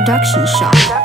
production shop.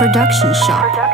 Production shop.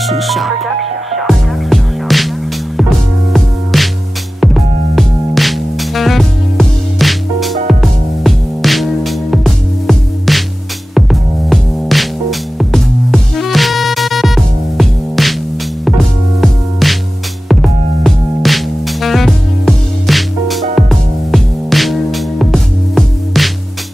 Production Shop.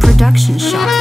Production shot.